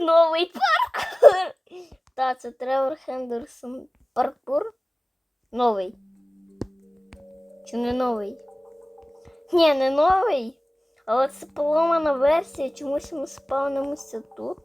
новий паркур. Та, це Тревор Хендерсон. Паркур? Новий. Чи не новий? Ні, не новий. Але це поломана версія, чомусь ми спавнимося тут.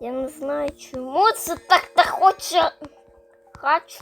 Я не знаю, чому це так та хоче. Хач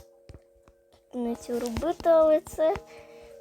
не цю робити, але це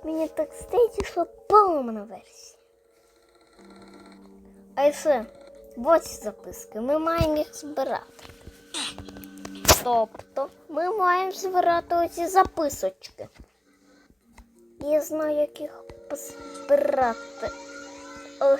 мені так здається, що поломана версія. А і все. Ось записки. Ми маємо їх збирати. Тобто ми маємо збирати оці записочки. Я знаю, як їх позбирати. Але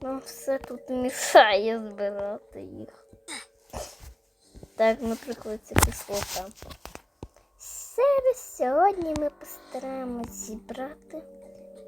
нам все тут мішає збирати їх. Так, наприклад, ця кислота. Зараз сьогодні ми постараємось зібрати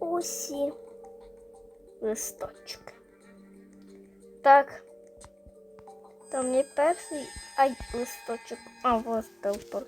усі листочки. Так. Там є перший ай листочок. А, ось телепорт.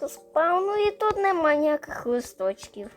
То спавну і тут нема ніяких листочків.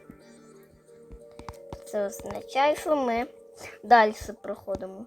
Це означає, що ми далі проходимо.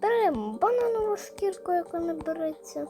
Беремо бананову шкірку, яка не береться.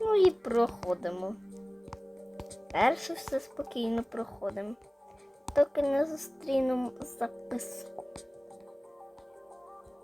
Ну і проходимо. Перше все спокійно проходимо. Доки не зустрінемо записку.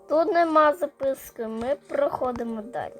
Тут нема записки, ми проходимо далі.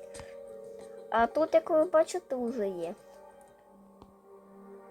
А тут, як ви бачите, вже є.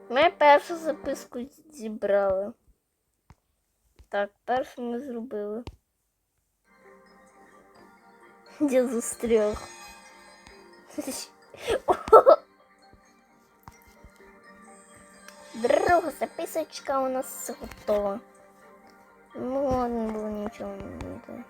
Ми першу записку зібрали. Так, першу ми зробили. Я застряг. Друга записочка у нас готова. Ну, не було нічого не буде.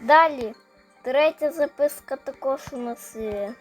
Далі. Третя записка також у нас є.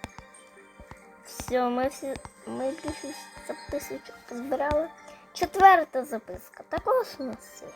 Все, ми всі ми більшість записочок позбирали. Четверта записка також у нас є.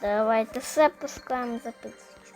Давайте все пускаємо записочки.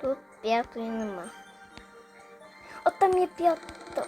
Тут п'ятої нема. От там є п'ята.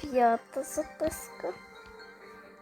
П'ята записка.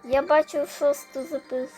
Я бачив шосту записку.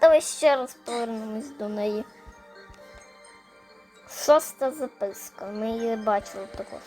Давай ще раз повернемось до неї. Шоста записка. Ми її бачили також.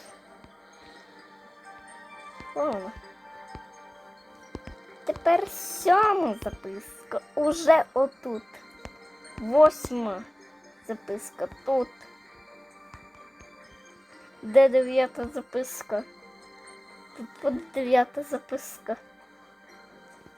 О. Тепер сьома записка. Уже отут. Восьма записка тут. Де дев'ята записка? Тут буде дев'ята записка.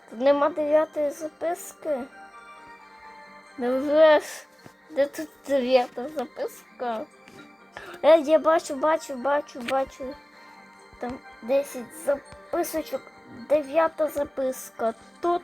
Тут нема дев'ятої записки. Невже ж? Де тут дев'ята записка? Е, я бачу, бачу, бачу, бачу. Там 10 записочок. Дев'ята записка тут.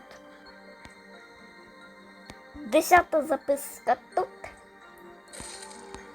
Десята записка тут.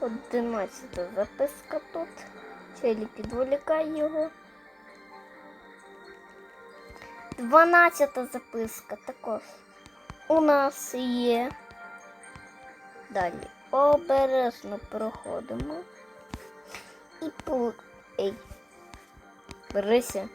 Одинадцята записка тут. Челік відволікає його. Дванадцята записка також у нас є. Далі обережно проходимо. І по... Ей. Берися.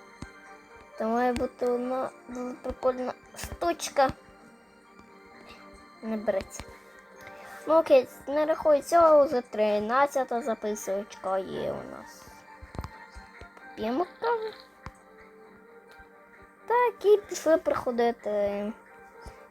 Це має бути одна дуже прикольна штучка. Не береться. Ну окей, не рахується вже 13 записочка є у нас. П'ємо каву. Так, і пішли проходити.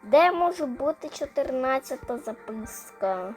Де може бути 14 записка?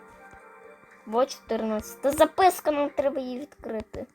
Во 14 записка, нам треба її відкрити.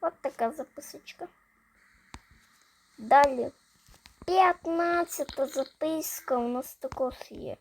От така записочка. Далі. 15 записка у нас також є.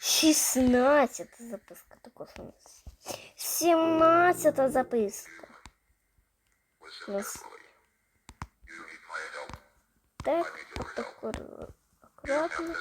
16 записка також у нас. 17 записка. У нас. Так, акуратно.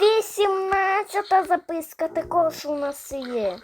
18 записка також у нас є.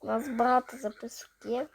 У нас багато записок є.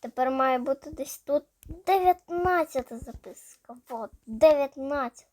Тепер має бути десь тут 19 записка. Вот, 19.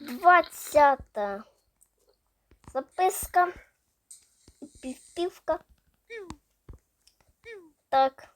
20 записка. Півпівка. Так.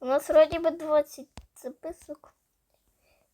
У нас вроді би 20 записок.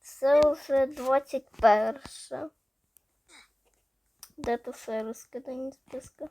Це вже 21. Де то ще розкидані списка?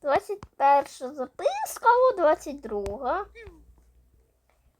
21 записка, о, 22.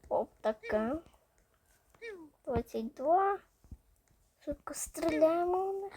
Оп, така. 22. Швидко стріляємо в них.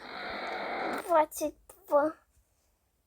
22.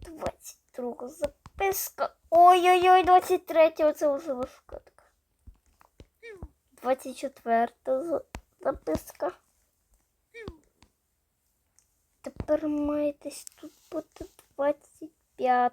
22 записка. Ой-ой-ой, 23 оце вже така. 24 записка. Тепер має десь тут бути 25.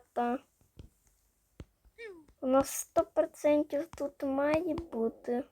У нас 100% тут має бути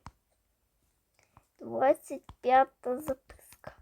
25 записка.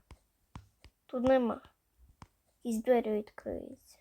Тут нема. Якісь двері відкриються.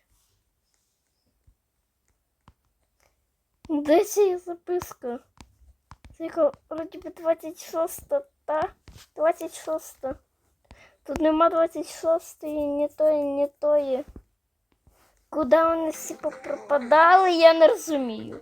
Де ця записка? Яка вроді би 26, та? 26. Тут нема 26, ні тої, ні тої. Куди вони всі попропадали, я не розумію.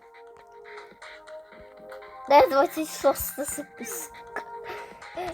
Де 26 записка?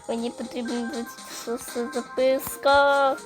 Мені потрібна 26 записка.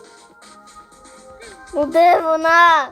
Ну де вона?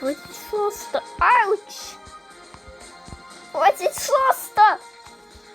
26. Ауч! 26.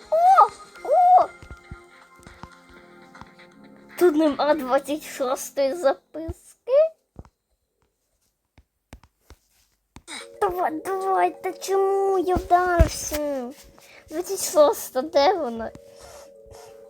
О! О! Тут нема 26 записки. Давай, давай, та чому я вдарився? 26, де вона?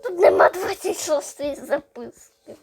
Тут нема 26 записки.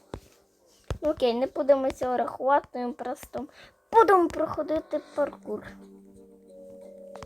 Окей, не будемо цього рахувати, ми просто будемо проходити паркур.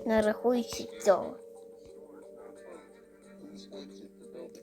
Не рахуючи цього.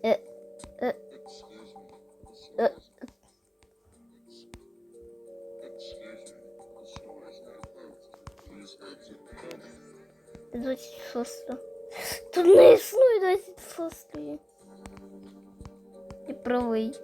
Е, е, е. 26. Тут не існує 26. Ти правий.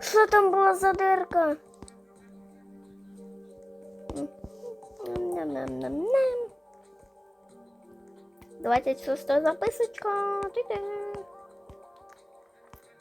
Що там була за дирка? Ням-ням-ням-ням. 26 записочка. Ти-ди.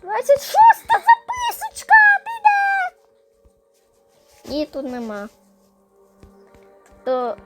26 записочка. Ти-де. Її тут нема. То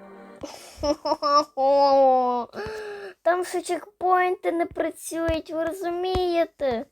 там ще чекпоінти не працюють, ви розумієте?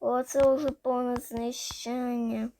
О, це вже повне знищення.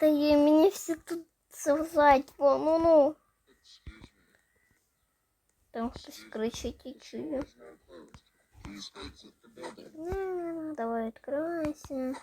Та є мені всі тут завзать, ну ну. Там хтось кричить і Давай відкривайся.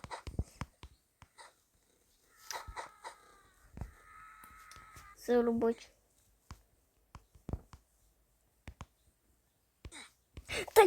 Це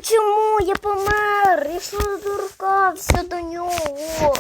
чому я помер? Я що доркався до нього?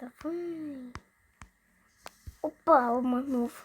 Давай. Опа, обманув.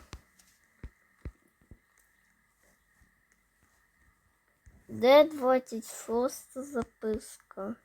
Де 26 записка?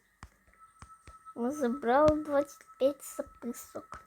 Ми забрали 25 записок.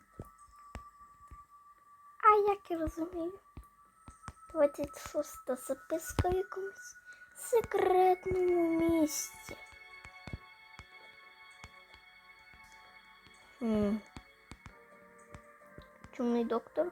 А як я розумію? 26 записка в якомусь секретному місці. Хм. Чумний доктор.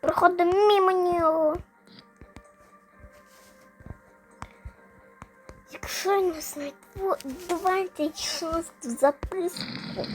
Проходимо мимо нього. Якщо не знайду 26 записку,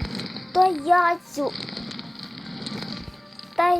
то я цю. Та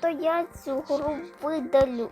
то я цю гру видалю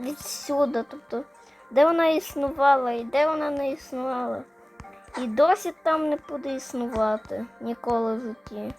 відсюди. Тобто, де вона існувала і де вона не існувала. І досі там не буде існувати ніколи в житті.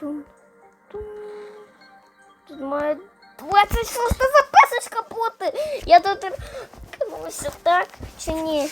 Тум, тум. Тут має 26 записочка бути. Я доторкнувся, так чи ні?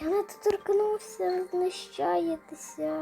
Я не доторкнувся, знущаєтеся.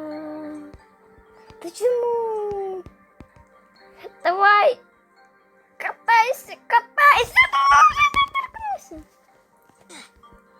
Та чому? Давай! Катайся, катайся, давай вже доторкнувся.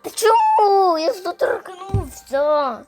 Та чому? Я ж доторкнувся.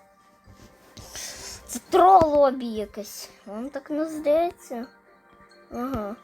Це тролобі якесь. Вам так не здається. Ага.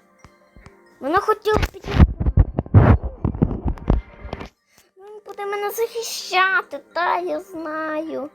Вона хотіла піти. Він буде мене захищати, та я знаю.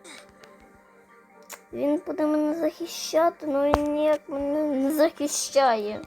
Він буде мене захищати, але він ніяк мене не захищає.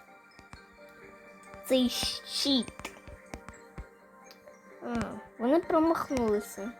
Цей щит. А, вони промахнулися.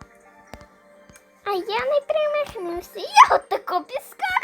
А я не промахнувся. Я отако підскакнув.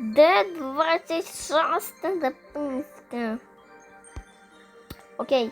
Де 26 записка? Окей.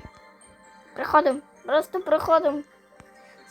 Приходимо. Просто приходимо.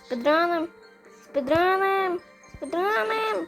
Спідраним. Спідраним. Спідраним. Спідраним.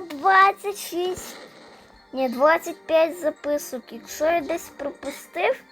26, ні, 25 записок. Якщо я десь пропустив,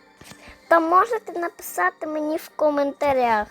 то можете написати мені в коментарях.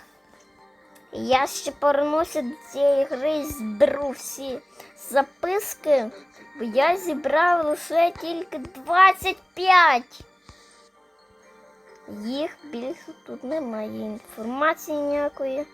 Я ще повернуся до цієї гри і зберу всі записки, бо я зібрав лише тільки 25. Їх більше тут немає інформації ніякої.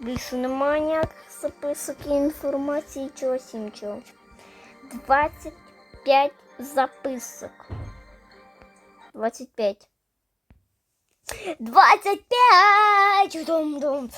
Більше немає ніяких записок і інформації, чогось іншого. 25 записок. 25. 25! Дум, дум,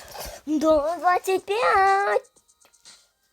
дум, 25!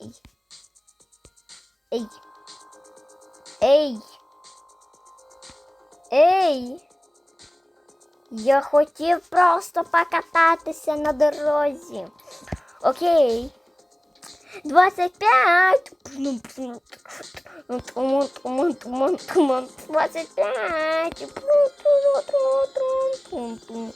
Ей. Ей. Ей. Ей. Я хотів просто покататися на дорозі. Окей. 25. Туман, туман, туман, туман, туман. 25.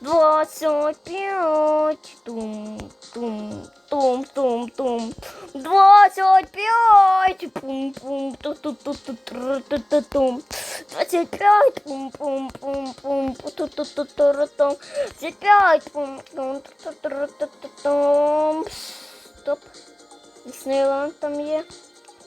25. Тум, тум, тум, тум, тум. 25. пум-пум ту-ту-ту-ту-ту-ту-тум. Двадцять п'ять пум-пум-пум-пум ту, ту, ту, ту, ту, тум. 25. Пум, пум, ту, ту, ту, ту, ту, тум. Стоп. Диснейленд там є.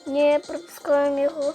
Не пропускаємо його.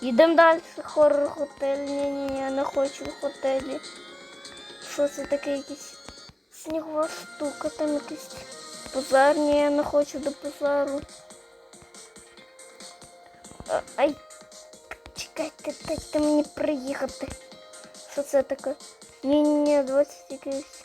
Йдемо далі. Хоррор готель. Ні-ні-ні, я не хочу в готелі. Що це таке якась снігова штука, там якийсь позар. Ні, я не хочу до позару. А, Ай, чекайте, дайте мені приїхати. Що це таке? Ні-ні-ні, 20 якийсь.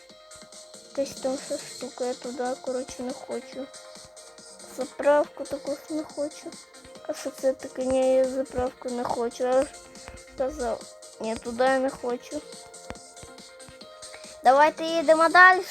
Якась там ще штука, я туди, коротше, не хочу. Заправку також не хочу. А що це таке? Ні, я заправку не хочу. Я ж сказав. Ні, туди я не хочу. Давайте їдемо далі.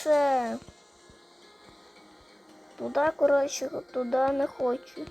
Туди, коротше, туди не хочу.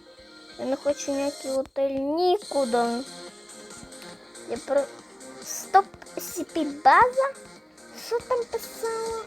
Я не хочу ніякий готель нікуди. Я про. Стоп, SCP база? Що там писало?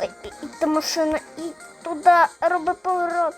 Ой, і та машина, і туди роби поворот.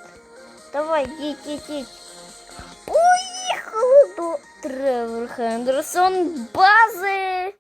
Давай, їдь, їдь, їдь. Поїхали до Тревор Хендерсон бази.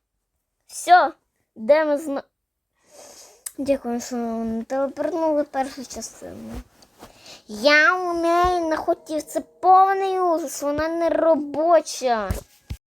Все, де ми зна... Дякую, що телепернули першу частину. Я у неї не хотів, це повний ужас, вона не робоча.